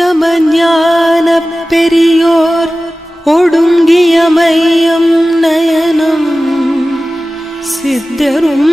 உத்தம ஞான பெரியோர் ஒடுங்கிய மையம் நயனம். சித்தரும்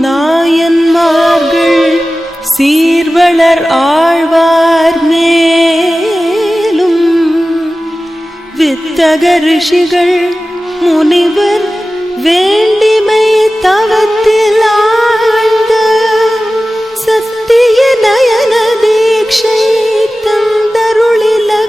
நாயன்மார்கள் சீர்வளர் ஆழ்வார் மேலும். வித்தக ரிஷிகள் முனிவர் வேண்டிமை தவத்திலாள்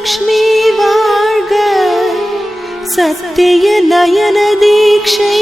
லக்ஷ்மி வாழ்க சத்திய நயன தீட்சை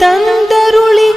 தந்தருளி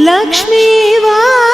லக்ஷ்மி நவரத்ன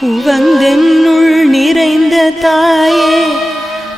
உவந்தென்னுள் நிறைந்த தாயே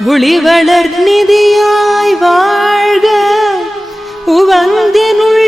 ஒளிவளர் நிதியாய் வாழ்க. உவந்தெனுள்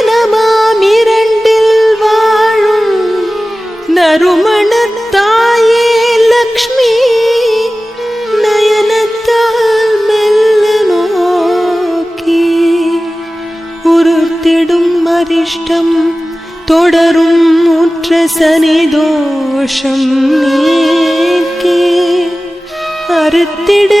அறுத்திடு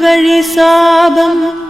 வழி சாபம்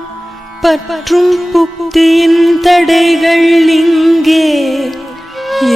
பற்றும் புக்தியின் தடைகள் இங்கே.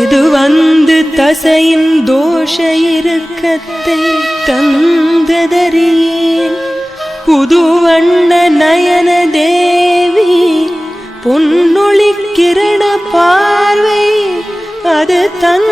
இது வந்து தசையின் தோஷ இறுக்கத்தை தந்ததறியேன். புது வண்ண நயன தேவி பொன்னொழி கிரண பார்வை அது தன்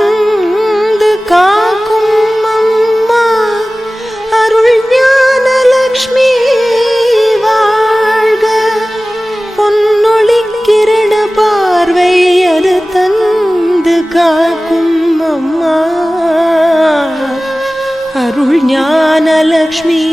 லக்ஷ்மி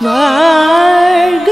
வாழ்க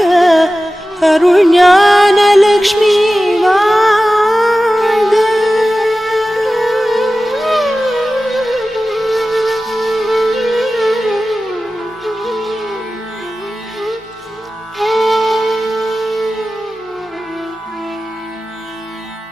அருள் ஞான லக்ஷ்மி வாழ்க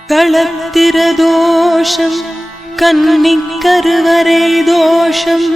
களத்திர தோஷம் தோஷம்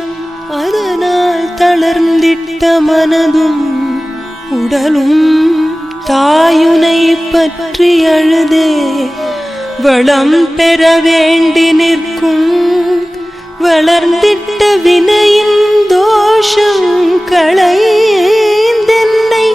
அதனால் தளர்ந்திட்ட மனதும் உடலும் தாயுனை பற்றி அழுதே வளம் பெற வேண்டி நிற்கும். வளர்ந்திட்ட வினையின் தோஷம் களைந்தென்னை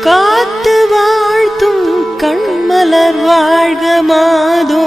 காத்து வாழ்த்தும் கண்மலர் வாழ்க மாதோ.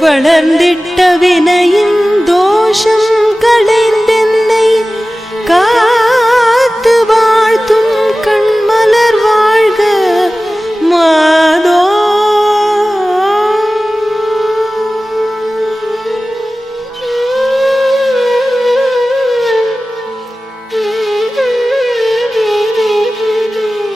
வளர்ந்திட்ட வினையின் தோஷம் களைந்தென்னை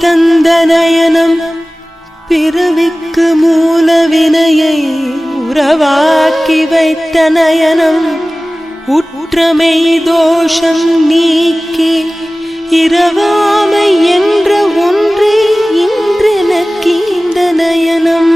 தந்த நயனம் பிறவிக்கு மூல வினையை உறவாக்கி வைத்த நயனம் உற்றமை தோஷம் நீக்கி இரவாமை என்ற ஒன்றே இன்றெனக்கு இந்த நயனம்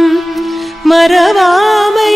மறவாமை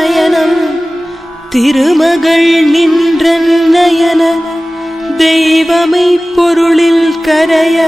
நயனம் திருமகள் நின்ற நயன தெய்வமை பொருளில் கரைய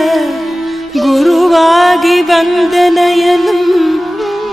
குருவாகி வந்த நயனம்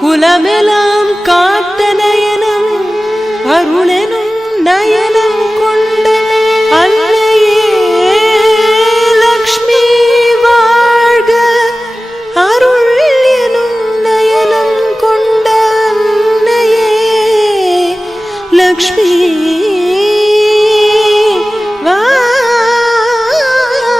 குலமெலாம் காத்த நயனம் அருளெனும் நயனம் கொண்ட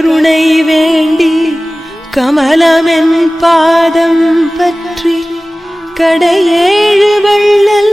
கருணை வேண்டி கமலமென் பாதம் பற்றி கடையேழு வள்ளல்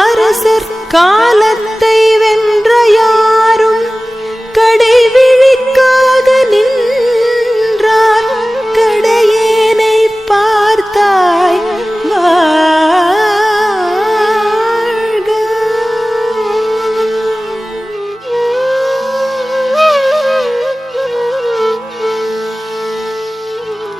அரசர் காலத்தை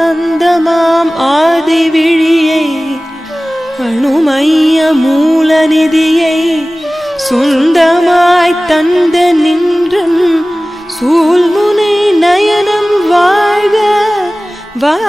ஆனந்தமாம் நந்தமாம் ஆதி விழியை அணுமைய மூலநிதியை சொந்தமாய் தந்த நின்றும் சூழ்முனை நயனம் வாழ்க வாழ்க.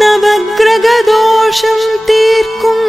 நவக்கிரக தோஷம் தீர்க்கும்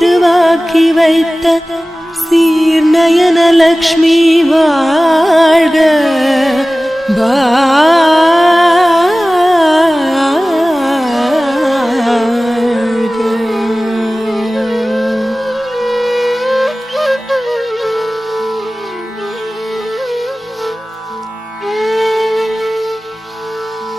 சிவத்திருவாக்கி வைத்த சீர்நயன லக்ஷ்மி வாழ்க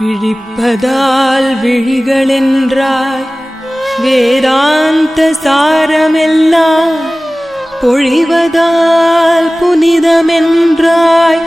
விழிப்பதால் விழிகளென்றாய் வேதாந்த சாரமெல்லாம் பொழிவதால் புனிதமென்றாய்.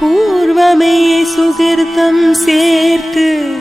பூர்வமே சுகிர்த்தம் சேர்த்து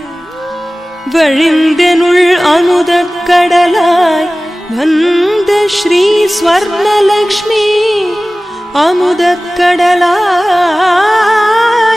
வழிந்தனுள் அமுதக் கடலாய் வந்த ஸ்ரீ ஸ்வர்ணலக்ஷ்மி அமுதக் கடலாய்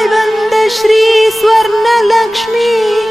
வந்த ஸ்ரீ ஸ்வர்ணலக்ஷ்மி.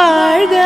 வாழ்க.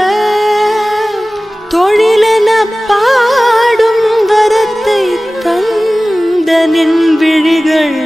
தொழிலென பாடும் வரத்தை தந்த நின் விழிகள்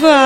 வா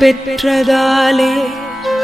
பெற்றதாலே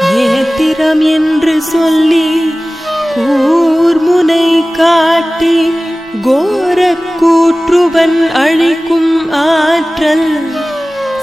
நேத்திரம் என்று சொல்லி கூர்முனை காட்டி கோரக் கூற்றுவன் அழிக்கும் ஆற்றல்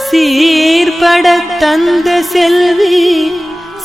சீர்பட தந்த செல்வி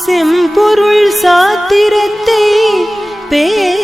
செம்பொருள் சாத்திரத்தை பேர்பட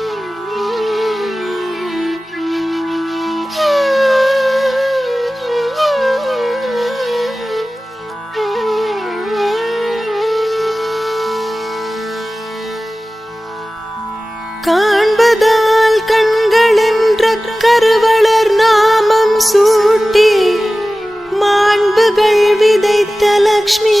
லக்ஷ்மி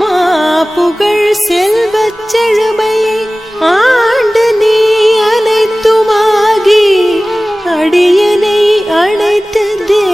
மா புகழ் செல்வச் செழுமை ஆண்டு நீ அனைத்துமாகி அடியனை அழைத்த தேவி.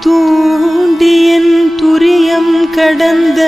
தூண்டியன் துரியம் கடந்த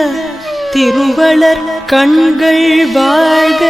திருவளர் கண்கள் வாழ்க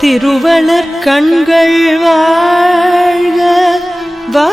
திருவளர் கண்கள் வாழ்க. வா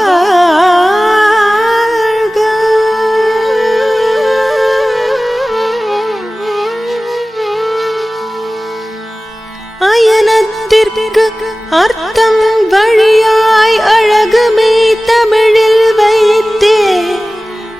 அர்த்தம் வழியாய் அழகுமை தமிழில் வைத்தே.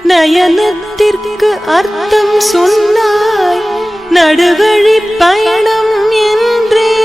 நயனத்திற்கு அர்த்தம் சொன்னாய் நடுவழி பயணம் என்றே.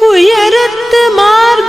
உயரத்து மார்க்க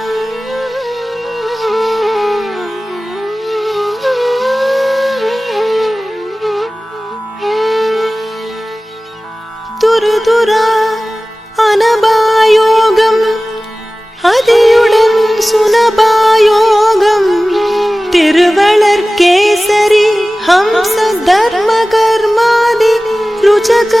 ருச்சக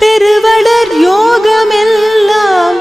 பெருவளர் யோகமெல்லாம்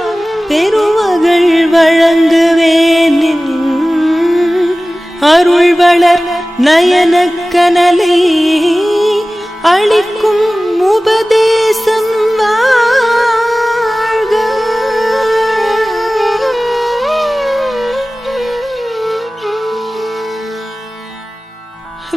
பெருமகள் வழங்குவேன் அருள்வளர் நயனக்கனலை அளிக்கும் உபதேசம்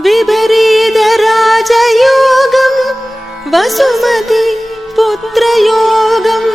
விபரீத ராஜயோ पुत्रयोगम्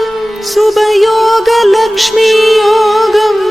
सुभयोग लक्ष्मीयोगम्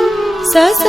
वा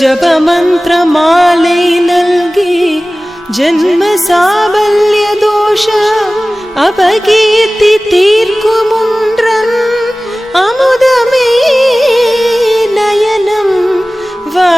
जपमन्त्रमालै नावल्यदोष अपकीर्तिर्कुमुण्ड्रन् अमुदमे नयनं वा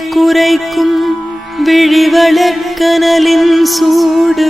குறைக்கும் விழிவளக்கனலின் சூடு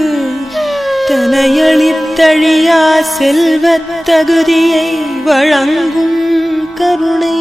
தனையளித்தழியா செல்வத் தகுதியை வழங்கும் கருணை.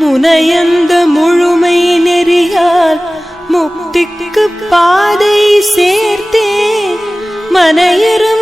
முனையந்த முழுமை நெறியால் முக்திக்கு பாதை சேர்த்தே மனையரும்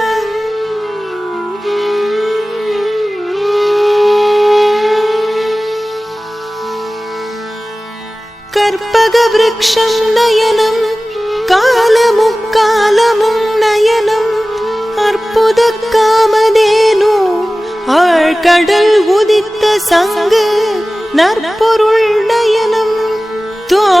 Tu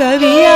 கவியாய்